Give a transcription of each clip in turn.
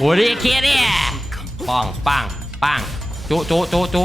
โอ้ดิเคลียร์ดิปังปังปังจุจุจุจุ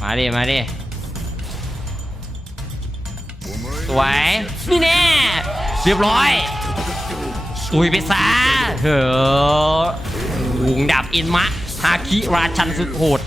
มาดิมาดิสวยนี่แน่เรียบร้อยตุยไปซะเถอะหุงดับอินมะฮาคิราชันสุดโหด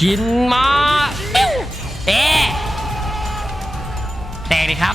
กินมาเอ๊ะแตกเลยครับ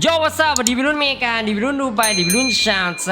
โยวัสดีดีวิรุ่นเมกาดีวิรุ่นดูไบดีวิรุ่นชาวใจ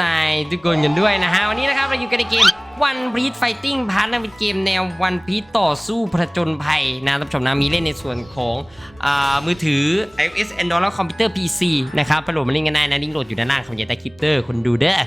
ทุกคนกันด้วยนะฮะวันนี้นะครับเราอยู่กันในเกม One Piece Fighting พาร์ทนะเป็นเกมแนว One Piece ต่อสู้ผจญภัยนะท่านผู้ชมนะมีเล่นในส่วนของอมือถือ iOS Android และคอมพิวเตอร์ PC นะครับไปโหลดมาเล่นกันได้นะลิงก์โหลดอยู่ด้านล่างคำใหญ่ใต้คลิปเตอร์คนดูเด้อ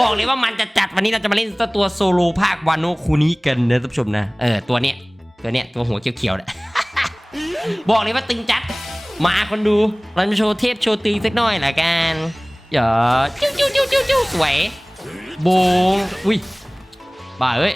บอกเลยว่ามันจะจัดวันนี้เราจะมาเล่นตัวโซโลภาควานโนคูนี้กันนะท่านผู้ชมนะเออตัวเนี้ยตัวเนี้ยตัวหัวเขียวๆเนี่ยบอกเลยว่าตึงจัด มาคนดูเรามาโชว์เทพโชว์ตีสักหน่อยละกันอย่าจิ้วจิ้วจิ้วจิ้วจิ้วสวยบงอุ้ยบ้าเอ้ย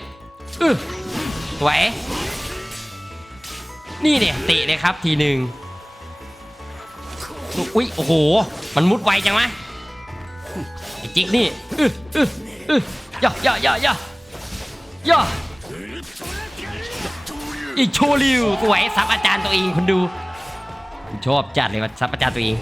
อื้อสวยนี่เนี่ยเตะเลยครับทีหนึ่งอุ้ยโอ้โห มันมุดไวจังวะไอ้จิกนี่อื้ออื้ออื้อย่อย่อย่อย่อย่ออีโชว์ริวสวยซับอาจารย์ตัวเองคนดู ชอบจัดเลยว่าซับอาจารย์ตัวเอง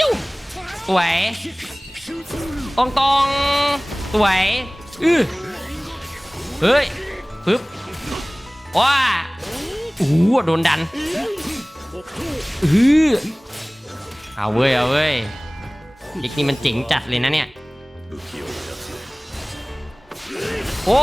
จุ๊บสวยตองตองสวยอื้อเฮ้ยปึ๊บว้าโอ้โหโดนดันอื้อเอาเว้ยเอาเว้ยเด็กนี่มันเจ๋งจัดเลยนะเนี่ยโอ้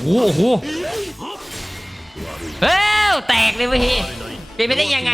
โหโอ้โหเฮ้ยแตกเลยเว้ย เป็นไปได้ยังไง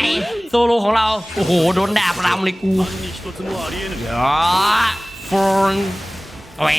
โซโลของเรา โอ้โห โดนดาบรำเลยกูยอฟอนแหว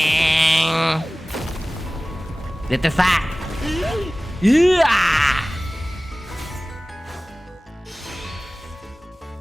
งเดตซ่าเอือ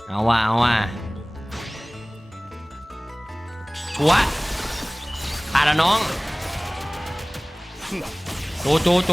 เอาว่ะเอาว่ะชัวร์ขาล้วน้อง โจโจโจ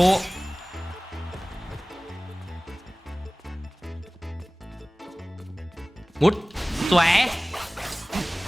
มุด สวย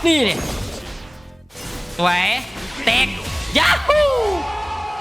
นี่เนี่ยสวย เตกยาฮู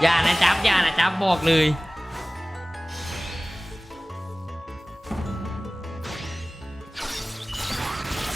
อย่านะจับอย่านะจับบอกเลย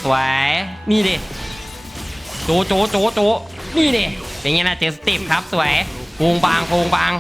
สวย นี่ดิโจโจโจโจนี่ดิเป็นไงนะเจสติปครับสวยโพงบางโพงบาง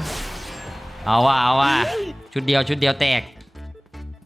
เอาว่ะเอาว่ะชุดเดียวชุดเดียวแตก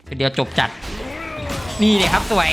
ชุดเดียวจบจัด นี่เลยครับสวย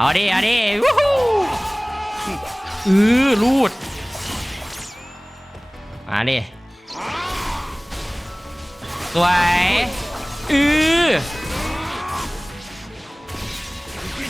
เอาดิเอาดิวู้ฮู้อือรูดมาดิสวยอือ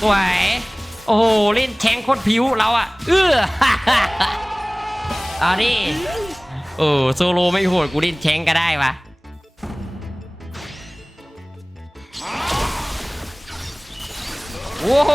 สวยโอ้โหเล่นแทงโคตรผิวเราอะเออเอาดิโอ้โซโลไม่โหดกูเล่นแทงก็ได้วะ โอ้โห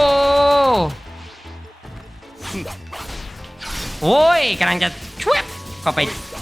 โอ้ยกำลังจะชวยเข้าไป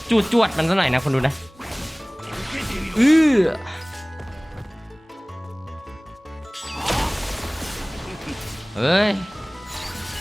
จูดจวดมันซะหน่อยนะคนดูนะอือเฮ้ย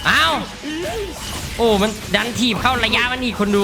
อ้าวโอ้มันดันถีบเข้าระยะมันอีกคนดู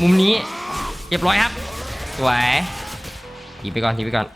มุมนี้เรียบร้อยครับสวยถีบไปก่อนถีบไปก่อน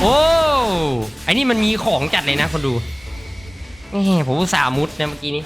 โอ้ไอ้นี่มันมีของจัดเลยนะคนดูนี่ผมสามุดนะเมื่อกี้นี้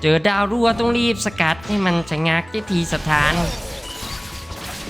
เจอดาวรั่วต้องรีบสกัดให้มันชะงักที่ทีสถาน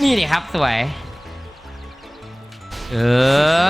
นี่เลยครับสวย เอ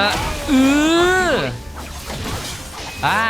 ออืออ่า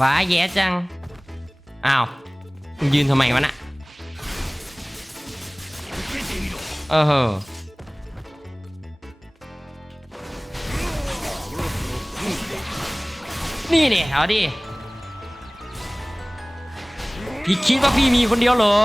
ว้าแย่จัง อ้าว ยืนทำไมวะน่ะ เออนี่เนี่ยเอาดิ พี่คิดว่าพี่มีคนเดียวเหรอ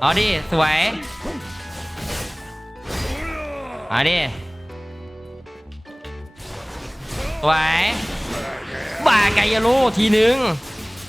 เอาดิ สวยมาดิ สวยบาไกยาโลทีนึง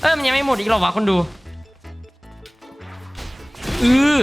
เอ้ยมันยังไม่หมดอีกหรอวะคนดู อือ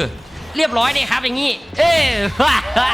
เรียบร้อยเลยครับอย่างงี้ เอ้ยฮ่าฮ่า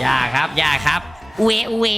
อย่าครับอย่าครับอุเออุเอ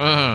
อืม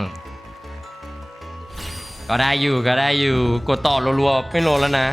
ก็ได้อยู่ก็ได้อยู่ กดต่อรัวๆไม่โลแล้วนะ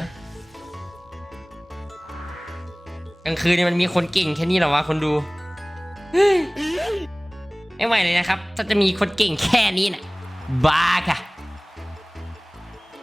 กลางคืนนี่มันมีคนเก่งแค่นี้เหรอวะคนดูเฮ้ยไม่ไหวเลยนะครับ ถ้าจะมีคนเก่งแค่นี้นะบ้าค่ะ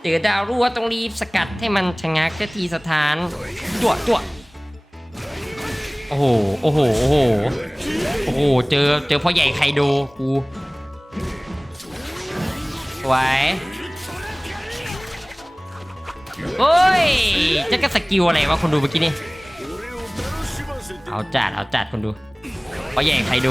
เจอดาวรั่วต้องรีบสกัดให้มันชะงักเจ้าทีสถานจั่วจั่วโอ้โห โอ้โห โอ้โห โอ้โห เจอ เจอพ่อใหญ่ไคโดกูสวยเฮ้ยจะก็สกิลอะไรวะคนดูเมื่อกี้นี่ เอาจัด เอาจัดคนดูพ่อใหญ่ไคโด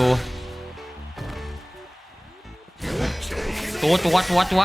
ตัวตัวตัวตัว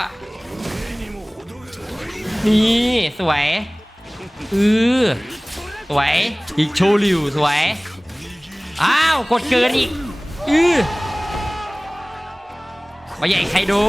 นี่สวยอือสวย อีกโชว์ลิวสวย อ้าว กดเกินอีก อือมาใหญ่ใครดู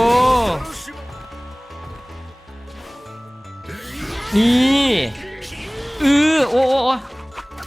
นี่อือโอ้โอ้โอ้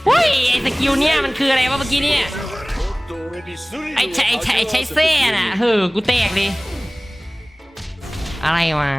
เฮ้ยไอสกิลเนี่ยมันคืออะไรวะเมื่อกี้เนี่ยไอใช้ไอใช้ไอ้ใช้เส้น่ะเฮ้อกูแตกเลยอะไรวะ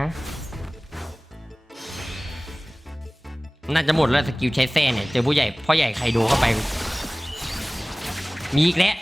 น่าจะหมดแล้วสกิลใช้เส้เนี่ยเจอผู้ใหญ่พ่อใหญ่ใครดูเข้าไป มีอีกแล้ว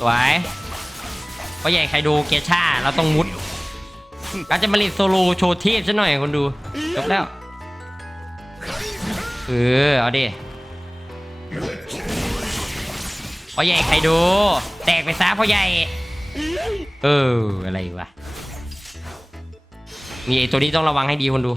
สวยพ่อใหญ่ใครดูเกียร์ชาเราต้องมุดเราจะมาเล่นโซโลโชว์เทพซะหน่อยคนดูจบแล้วเออเอาดิพ่อใหญ่ใครดู แตกไปซะพ่อใหญ่ เออ อะไรวะ นี่ไอตัวนี้ต้องระวังให้ดีคนดู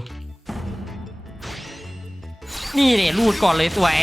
นี่เนี่ยรูดก่อนเลยสวย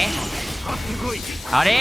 เอาดิ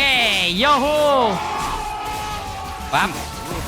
โยโฮปั๊บ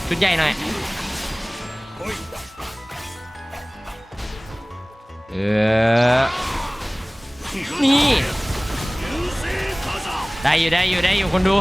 ชุดใหญ่หน่อย เออ นี่ ได้อยู่ได้อยู่ได้อยู่คนดู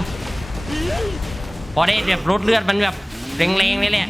พอได้แบบรถเลือดมันแบบแรงๆเลยแหละ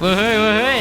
เฮ้ยเฮ้ย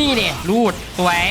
นี่เนี่ยรูดสวย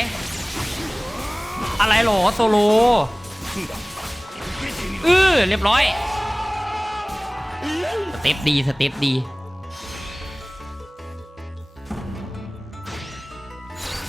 อะไรหรอโซโลเออเรียบร้อยสเต็ปดีสเต็ปดี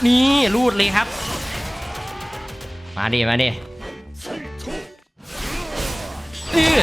นี่รูดเลยครับ มาดิมาดิเออ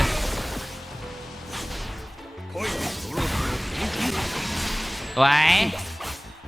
สวย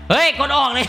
เฮ้ย กดออกเลย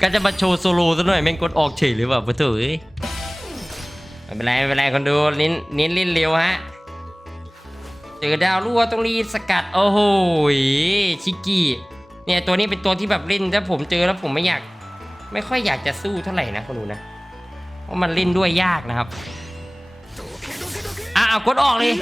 ก็จะมาโชว์โซโล่ซะหน่อยแม่งกดออกเฉยหรือเปล่าปะถอะเอ้ยไม่เป็นไรไม่เป็นไรคนดูนิ้นนิ้นลิ้นเร็วฮะเจอดาวรั่วต้องรีบสกัด โอ้โหชิกกี้ เนี่ยตัวนี้เป็นตัวที่แบบเล่นถ้าผมเจอแล้วผมไม่อยาก ไม่ค่อยอยากจะสู้เท่าไหร่นะคนดูนะเพราะมันเล่นด้วยยากนะครับอ้ากดออกเลย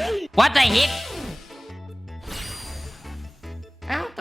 วัดใจฮิต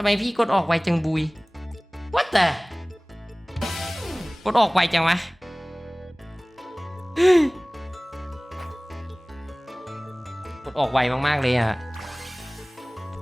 ำไมพี่กดออกไวจังบุยวัดแต่กดออกไวจังวะกดออกไวมากๆเลยอะ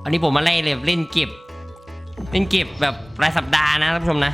อันนี้ผมมาไล่เลยเล่นเก็บ เล่นเก็บแบบรายสัปดาห์นะท่านผู้ชมนะ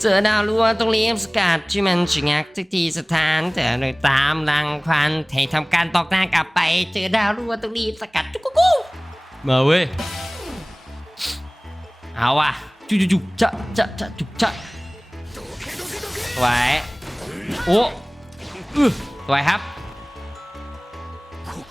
เจอดาวรั่วต้องเลี้ยงสกัดที่มันชงักทุกทีสถาน แต่โดยตามรังควันให้ทำการตอกหน้ากลับไป เจอดาวรั่วต้องรีบสกัดจุกกุ๊ก มาเว้ย เอาว่ะ จุกจุกจุกจะจะจะจุกจะสวยโอ้อื้อสวยครับ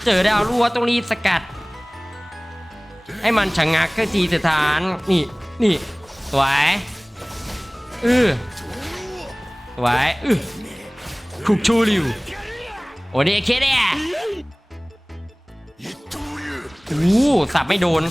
เจอดาวรั่วต้องรีบสกัด ให้มันชะงักทุกทีสถาน นี่ นี่สวยอือสวยอือคุกชูริวโอ้นี่เคเด้โอ้สับไม่โดน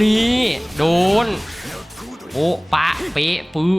นี่ โดน โอ้ปะ เป๊ะปื้อ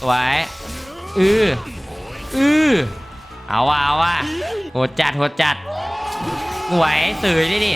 สวยอืออือเอาว่ะเอาว่ะโหดจัดโหดจัดสวยตื่นดิดิ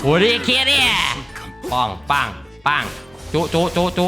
โหดิเคียดิปังปังปังจุจุจุจุ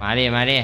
มาดิมาดิ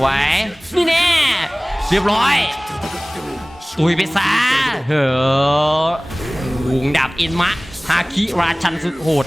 สวยนี่แน่เรียบร้อย ตุยไปซะเฮ้อวงดับอินมะฮาคิราชันสุดโหด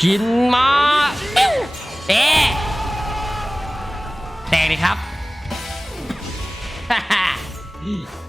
คินมาเอ๊แตกเลยครับ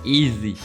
อีซี่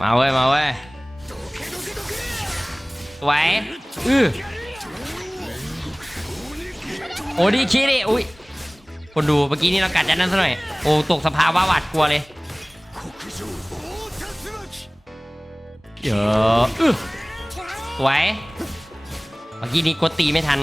มาเว้ย มาเว้ยสวยอือ โอ้ดีคิดดิอุ้ยคนดูเมื่อกี้นี่เรากัดจันนั่นซะหน่อย โอ้ตกสภาวะหวาดกลัวเลยเยอะอื้อสวยเมื่อกี้นี้กดตีไม่ทัน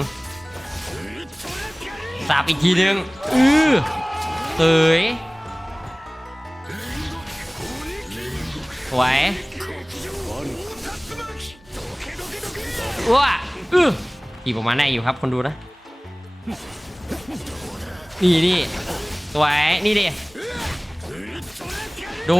สาบอีกทีนึงอือเตยสวยว้าอือขี่ประมาณได้อยู่ครับคนดูนะ นี่นี่สวยนี่ดิโด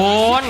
น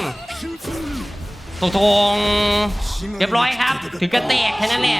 ตรงตรงๆเรียบร้อยครับ ถึงกระแตกแค่นั้นแหละ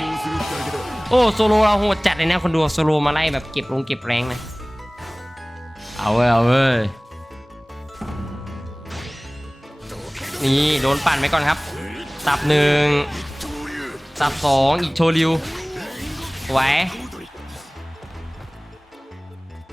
โอ้โซโลเราโหดจัดเลยนะคนดูโซโลมาไล่แบบเก็บลงเก็บแรงนะเอาเว้ยเอาเว้ยนี่โดนปั่นไปก่อนครับสับหนึ่งสับสองอีกโชริวสวย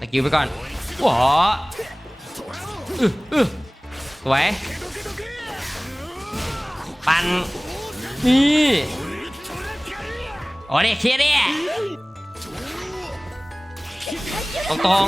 ตะกิ้วไปก่อนว้าอื้ออื้อสวย ปันนี่โอ้เด็กเคลียร์ดิตรงตรง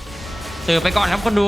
ๆตื่นไปก่อนครับคนดู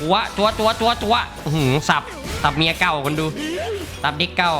ตัวตัวตัวตัวตัวหือสับ สับเมียเก่าคนดู สับเด็กเก่า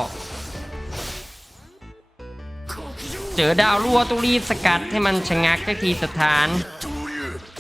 เจอดาวรั่วต้องรีบสกัดให้มันชะงักได้ทีสถาน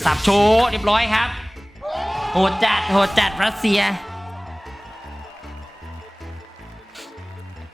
สับโชว์เรียบร้อยครับ โหดจัดโหดจัดรัสเซีย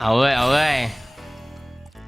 เอาเว้ยเอาเว้ย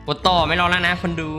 กดต่อไม่รอแล้วนะคนดู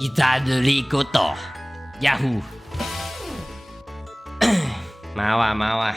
อิตาเดริโต่อยาฮูมาว่ะมาว่ะ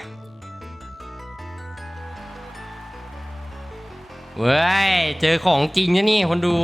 เว้ย เจอของจริงนะนี่คนดู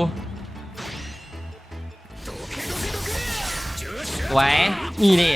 สวยนี่ดิ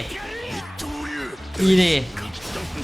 นี่ดิ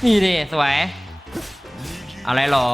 นี่ดิสวย อะไรหรอ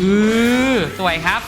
อือสวยครับ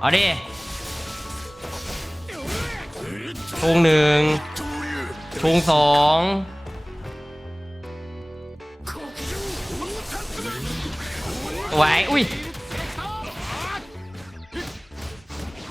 เอาดิชงหนึ่งชงสอง สวยอุ้ย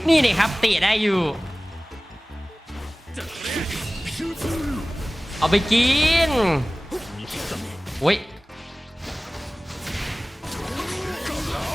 นี่นี่ครับเตะได้อยู่ เอาไปกินอุ้ย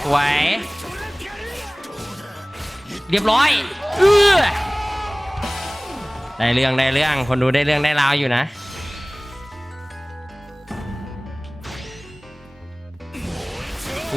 สวยเรียบร้อยเออได้เรื่องได้เรื่อง คนดูได้เรื่องได้ราวอยู่นะ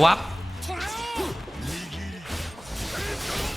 วับ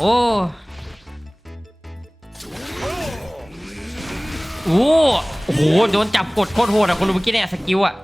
โอ้โอ้โหโดนจับกดโคตรโหดอะคนดูเมื่อกี้เนี่ยสกิลอะ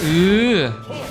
เออ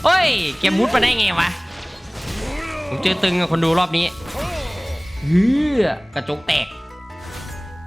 เฮ้ยเกมมุดมาได้ไงวะผมเจอตึงอะคนดูรอบนี้เฮือกระจกแตก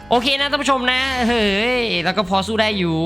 โอเคนะท่านผู้ชมนะ เฮ้ย แล้วก็พอสู้ได้อยู่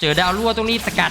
เจอดาวรั่วต้องรีบสกัด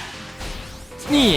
นี่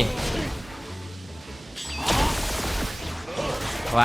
ไหว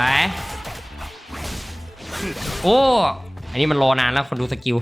โอ้ อันนี้มันรอนานแล้วคนดูสกิล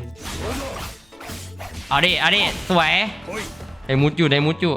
เอาดิ เอาดิ สวยได้มุดอยู่ได้มุดอยู่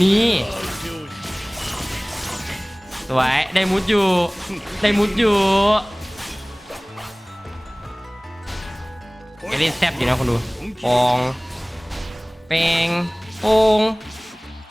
นี่สวยได้มุดอยู่ ได้มุดอยู่เอเล่นแซบอยู่นะคนดูปอง เปงโปง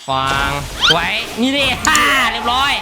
ฟางไว้นี่ดิฮ่าเรียบร้อย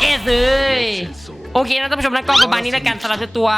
เอสเลยโอเคนะท่านผู้ชมนะก็ประมาณนี้แล้วกันสำหรับเจ้าตัว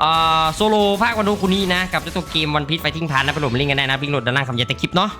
เอ่อโซโลภาควันดูคุนี้นะ กับเจ้าตัวเกมวันพีชไฟทิ้งพานนะไปโหลดลิงก์กันได้นะพิงโหลดด้านล่างคำยันแต่คลิปเนาะ